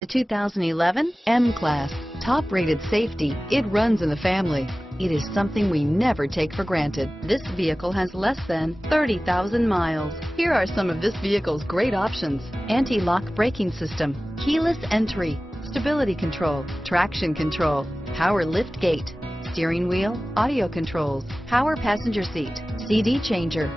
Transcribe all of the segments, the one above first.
The 2011 M-Class. Top-rated safety, it runs in the family. It is something we never take for granted. This vehicle has less than 30,000 miles. Here are some of this vehicle's great options. Anti-lock braking system, keyless entry, stability control, traction control, power lift gate, steering wheel, audio controls, power passenger seat, CD changer,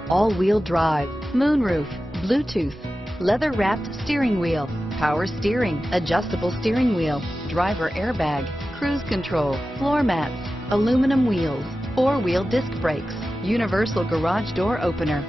all-wheel drive, moonroof, Bluetooth, leather-wrapped steering wheel, power steering, adjustable steering wheel, driver airbag, cruise control, floor mats, aluminum wheels, four-wheel disc brakes, universal garage door opener.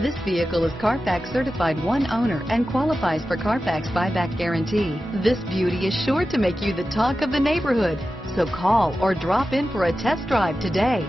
This vehicle is Carfax certified one owner and qualifies for Carfax buyback guarantee. This beauty is sure to make you the talk of the neighborhood. So call or drop in for a test drive today.